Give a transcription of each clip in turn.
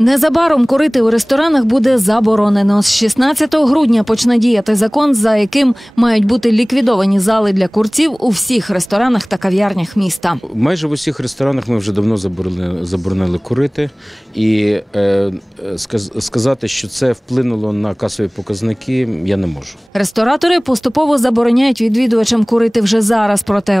Незабаром курити у ресторанах буде заборонено. З 16 грудня почне діяти закон, за яким мають бути ліквідовані зали для курців у всіх ресторанах та кав'ярнях міста. Майже в усіх ресторанах ми вже давно заборонили, заборонили курити, і е, е, сказати, що це вплинуло на касові показники, я не можу. Ресторатори поступово забороняють відвідувачам курити вже зараз, проте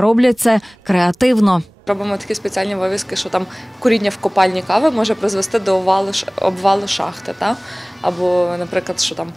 роблять це креативно. Робимо такі спеціальні вивіски, що там куріння в копальні кави може призвести до овалу, обвалу шахти. Та? Або, наприклад, що там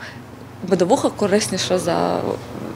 медовуха корисніша за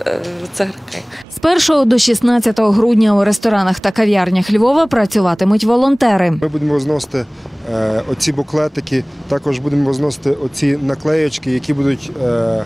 е, цигарки. З 1 до 16 грудня у ресторанах та кав'ярнях Львова працюватимуть волонтери. Ми будемо розносити е, оці буклетики, також будемо розносити оці наклеєчки, які будуть е,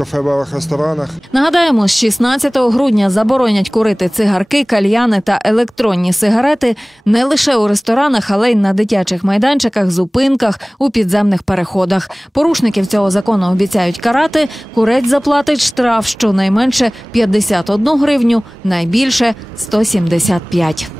кафе, барах, ресторанах. Нагадаємо, з 16 грудня заборонять курити цигарки, кальяни та електронні сигарети не лише у ресторанах, але й на дитячих майданчиках, зупинках, у підземних переходах. Порушників цього закону обіцяють карати. Курець заплатить штраф щонайменше 51 гривню, найбільше 175.